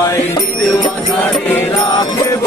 তোমায় হৃদ মাঝারে রাখব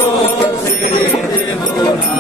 ছেড়ে দেব না।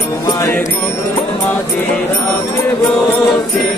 তোমায় হৃদ মাঝে রাখব ছেড়ে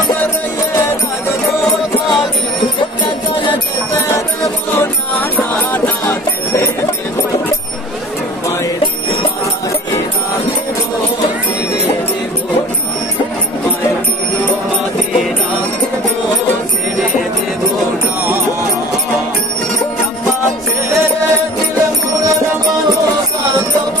Aman olasın